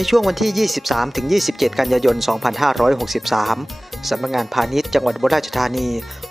ในช่วงวันที่ 23ถึง27 กันยายน 2563 สำนักงานพาณิชย์จังหวัดอุบลราชธานี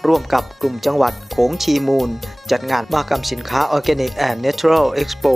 ร่วมกับกลุ่มจังหวัดโขงชีมูล จัดงานมหกรรมสินค้า Organic and Natural Expo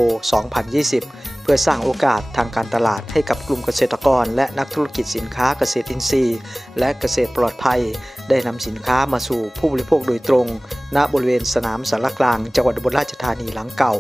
2020 เพื่อสร้างโอกาสทางการตลาดให้กับกลุ่มเกษตรกร และนักธุรกิจสินค้าเกษตรอินทรีย์ และเกษตรปลอดภัย ได้นำสินค้ามาสู่ผู้บริโภคโดยตรง ณบริเวณสนามสารกลาง จังหวัดอุบลราชธานีหลังเก่า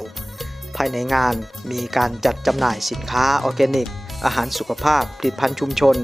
ภายในงานมีการจัดจำหน่ายสินค้าออร์แกนิก อาหารสุขภาพ ผลิตภัณฑ์ชุมชน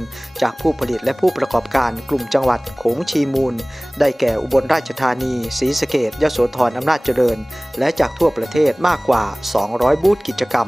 จากผู้ผลิตและผู้ประกอบการกลุ่มจังหวัดโขงชีมูล ได้แก่อุบลราชธานีศรีสะเกดยโสธรอำนาจเจริญ และจากทั่วประเทศมากกว่า 200 บูธกิจกรรม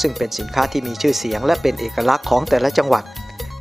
ซึ่งเป็นสินค้าที่มีชื่อเสียง และเป็นเอกลักษณ์ของแต่ละจังหวัด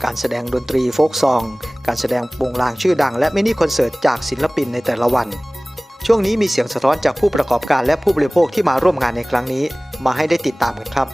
การแสดงดนตรีโฟกซอง การแสดงวงลางชื่อดัง และมินิคอนเสิร์ตจากศิลปินในแต่ละวัน ช่วงนี้มีเสียงสะท้อนจากผู้ประกอบการและผู้บริโภคที่มาร่วมงานในครั้งนี้ มาให้ได้ติดตามกันครับ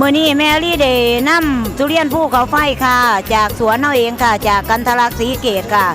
มื่อนี้แมรี่เดย์นำทุเรียนภูเขาไฟค่ะ จากสวนเฮาเองค่ะ จากกันทลักสีเกตค่ะ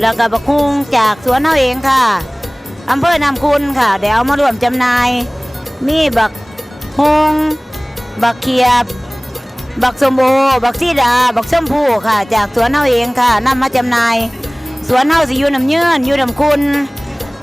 แล้วก็บักคุงจากสวนเฮาเองค่ะอำเภอนำคุณค่ะเดี๋ยวเอามารวมจำหน่าย มีบักฮงบักเขียบ บักสมโอบักซีดา บักส้มพูค่ะ จากสวนเฮาเองค่ะนำมาจำหน่าย สวนเฮาสิอยู่น้ำเยื่นอยู่น้ำคุณ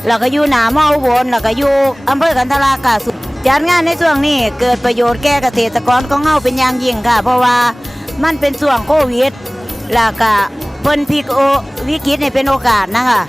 แล้วก็อยู่หนามาอุบลแล้วก็อยู่อำเภอกันทรากค่ะสุ จัดงานในช่วงนี้เกิดประโยชน์แก่เกษตรกรของเฮาเป็นอย่างยิ่งค่ะ เพราะว่ามันเป็นช่วงโควิดแล้วก็เพิ่นพลิกโอวิกฤตให้เป็นโอกาสนะคะ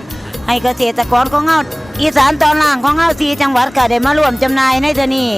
ให้เกษตรกรของเฮาอีสานตอนล่างของเฮาสีจังหวัดก็ได้มาร่วมจำหน่ายในเดือนนี้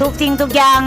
ทุกสิ่งทุกอย่าง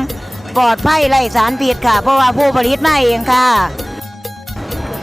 ปลอดภัยไร้สารพิษค่ะ เพราะว่าผู้ผลิตมาเองค่ะ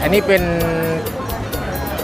อันนี้เป็น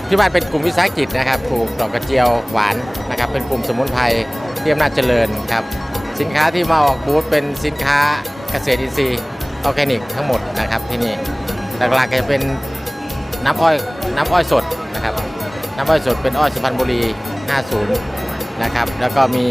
ที่บ้านเป็นกลุ่มวิสาหกิจนะครับปลูกดอกกระเจียวหวานนะครับ เป็นกลุ่มสมุนไพรที่อำนาจเจริญครับ สินค้าที่มาออกบูธเป็นสินค้าเกษตรอินทรีย์ออร์แกนิกทั้งหมดนะครับที่นี่หลักๆจะเป็นน้ำอ้อยน้ำอ้อยสดนะครับน้ำอ้อยสดเป็นอ้อยสุพรรณบุรี 50 นะครับแล้วก็มี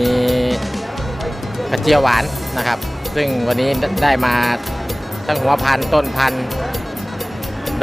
กระเจียวหวานนะครับ ซึ่งวันนี้ได้มาทั้งหัวพันธุ์ต้นพันธุ์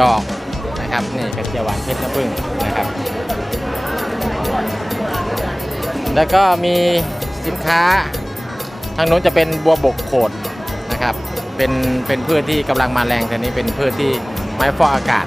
ดอกนะครับนี่กระเจียวหวานเพชรน้ำผึ้งนะครับ แล้วก็มีสินค้า ทางโน้นจะเป็นบัวบกโขดนะครับเป็นเป็นพืชที่กำลังมาแรงแต่นี้เป็นพืชที่ไม้ฟอกอากาศ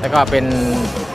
แล้วก็เป็น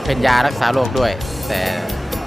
เป็นยารักษาโรคด้วย แต่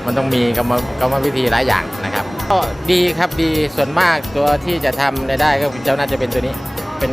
มันต้องมีกรรมกรรมวิธีหลายอย่างนะครับก็ดีครับดีส่วนมากตัวที่จะทำได้ได้ก็เจ้าน่าจะเป็นตัวนี้เป็น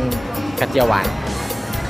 กระเจียวหวาน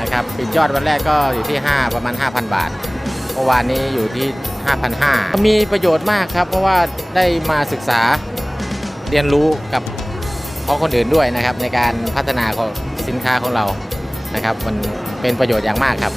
นะครับปิดยอดวันแรกก็อยู่ที่ 5 ประมาณ 5,000 บาทเมื่อวานนี้อยู่ที่ 5,500 มีประโยชน์มากครับ เพราะว่าได้มาศึกษาเรียนรู้กับ ของคนอื่นด้วยนะครับ ในการพัฒนาของสินค้าของเรานะครับ มันเป็นประโยชน์อย่างมากครับ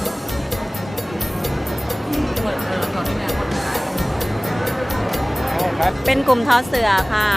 เป็นกลุ่มทอเสือค่ะ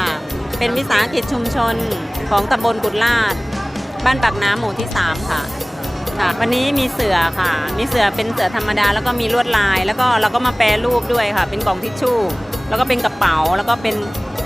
เป็นวิสาหกิจชุมชนของตำบลกุดลาด บ้านปากน้ำหมู่ที่ 3 ค่ะค่ะ วันนี้มีเสือค่ะ มีเสือเป็นเสือธรรมดาแล้วก็มีลวดลาย แล้วก็เราก็มาแปรรูปด้วยค่ะ เป็นกล่องทิชชู่ แล้วก็เป็นกระเป๋า แล้วก็เป็น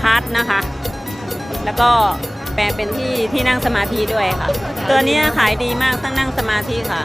พัดนะคะ แล้วก็ แปลเป็นที่ที่นั่งสมาธิด้วยค่ะ ตัวเนี้ยขายดีมากตั้งนั่งสมาธิค่ะ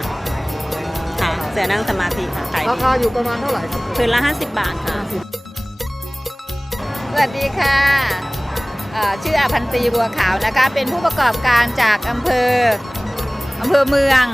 ค่ะ เสือนั่งสมาธิค่ะขายราดีคาอยู่ประมาณเท่าไหร่ครับคืนละ 50 บาทค่ะ สวัสดีค่ะเอ่อชื่ออภันตรีบัวขาวนะคะ เป็นผู้ประกอบการจากอำเภออำเภอเมือง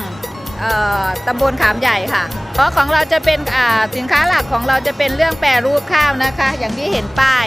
เอ่อตำบลขามใหญ่ค่ะ เพราะของเราจะเป็นอ่าสินค้าหลักของเราจะเป็นเรื่องแปรรูปข้าวนะคะ อย่างที่เห็นป้าย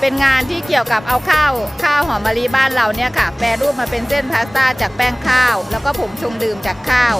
เป็นงานที่เกี่ยวกับเอาข้าวข้าวหอมมะลิบ้านเราเนี่ยค่ะ แปรรูปมาเป็นเส้นพาสต้าจากแป้งข้าว แล้วก็ผงชงดื่มจากข้าว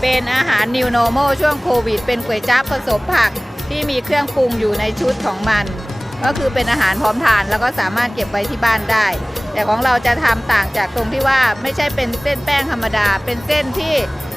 เป็นอาหาร New Normal ช่วงโควิด เป็นก๋วยจั๊บผสมผักที่มีเครื่องปรุงอยู่ในชุดของมัน ก็คือเป็นอาหารพร้อมทานแล้วก็สามารถเก็บไว้ที่บ้านได้ แต่ของเราจะทำต่างจากตรงที่ว่าไม่ใช่เป็นเส้นแป้งธรรมดา เป็นเส้นที่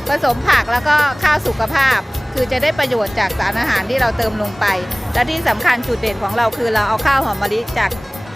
ผสมผักแล้วก็ข้าวสุขภาพ คือจะได้ประโยชน์จากสารอาหารที่เราเติมลงไป และที่สำคัญจุดเด่นของเราคือเราเอาข้าวหอมมะลิจาก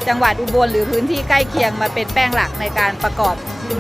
จังหวัดอุบลหรือพื้นที่ใกล้เคียงมาเป็นแป้งหลักในการประกอบ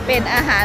เป็นอาหาร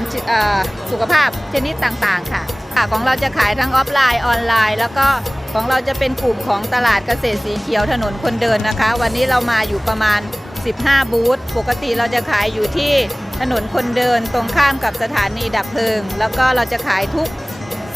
สุขภาพชนิดต่างๆค่ะค่ะของเราจะขายทั้งออฟไลน์ออนไลน์ แล้วก็ของเราจะเป็นกลุ่มของตลาดเกษตรสีเขียวถนนคนเดินนะคะ วันนี้เรามาอยู่ประมาณ 15 บูธปกติเราจะขายอยู่ที่ถนนคนเดินตรงข้ามกับสถานีดับเพลิง แล้วก็เราจะขายทุก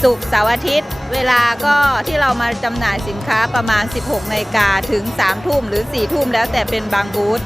ศุกร์เสาร์อาทิตย์ เวลาก็ที่เรามาจำหน่ายสินค้าประมาณ 16นาฬิกาถึง 3 ทุ่มหรือ 4 ทุ่มแล้วแต่เป็นบางบูธ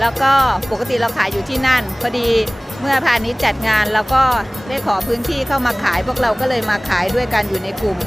แล้วก็ปกติเราขายอยู่ที่นั่น พอดีเมื่อพาณิชย์จัดงานเราก็ได้ขอพื้นที่เข้ามาขาย พวกเราก็เลยมาขายด้วยกันอยู่ในกลุ่ม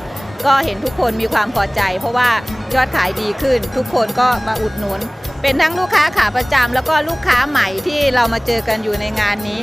ก็เห็นทุกคนมีความพอใจ เพราะว่ายอดขายดีขึ้น ทุกคนก็มาอุดหนุน เป็นทั้งลูกค้าขาประจำแล้วก็ลูกค้าใหม่ที่เรามาเจอกันอยู่ในงานนี้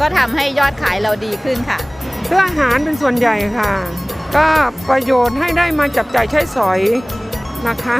ก็ทำให้ยอดขายเราดีขึ้นค่ะ เรื่องอาหารเป็นส่วนใหญ่ค่ะ ก็ประโยชน์ให้ได้มาจับจ่ายใช้สอยนะคะ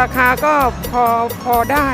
ราคาก็พอพอได้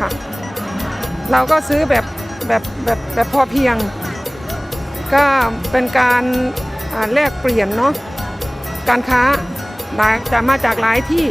ค่ะ เราก็ซื้อแบบแบบแบบแบบพอเพียง ก็เป็นการแลกเปลี่ยนเนาะการค้าหลายจะมาจากหลายที่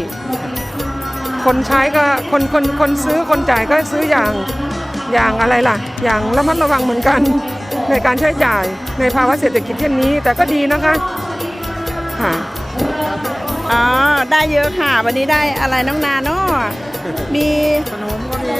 คนใช้ก็คนคนคนซื้อคนจ่ายก็ซื้ออย่าง อย่างอะไรล่ะ อย่างระมัดระวังเหมือนกันในการใช้จ่ายในภาวะเศรษฐกิจเช่นนี้ แต่ก็ดีนะคะค่ะอ๋อได้เยอะค่ะ วันนี้ได้อะไรน้องนาเนาะมีขนมก็มี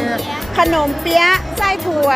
ขนมเปี๊ยะไส้ถั่ว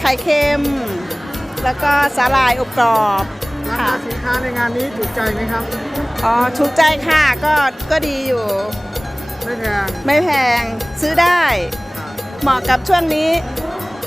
ไข่เค็ม แล้วก็สาหร่ายอบกรอบราค่ะคาสินค้าในงานนี้ถูกใจไหมครับอ๋อถูกใจค่ะก็ก็ดีอยู่ ไม่แพงไม่แพงซื้อได้ เหมาะกับช่วงนี้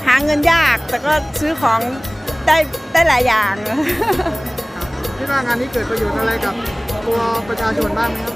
หาเงินยาก แต่ก็ซื้อของได้ได้หลายอย่างที่ว่างานนี้เกิดประโยชน์อะไรกับตัวประชาชนบ้างไหมครับ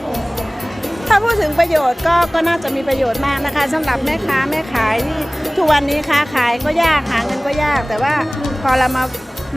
ถ้าพูดถึงประโยชน์ก็ก็น่าจะมีประโยชน์มากนะคะสำหรับแม่ค้าแม่ขายที่ทุกวันนี้ค้าขายก็ยากหาเงินก็ยาก แต่ว่าพอเรามา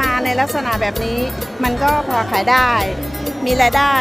มาในลักษณะแบบนี้ มันก็พอขายได้ มีรายได้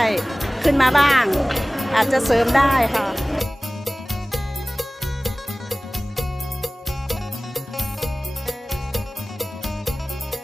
ขึ้นมาบ้าง อาจจะเสริมได้ค่ะ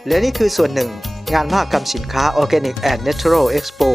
และนี่คือส่วนหนึ่ง งานมหกรรมสินค้า Organic and Natural Expo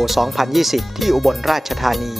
2020 ที่อุบลราชธานี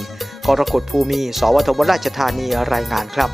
กรกฎภูมิ สวทบราชธานีรายงานครับ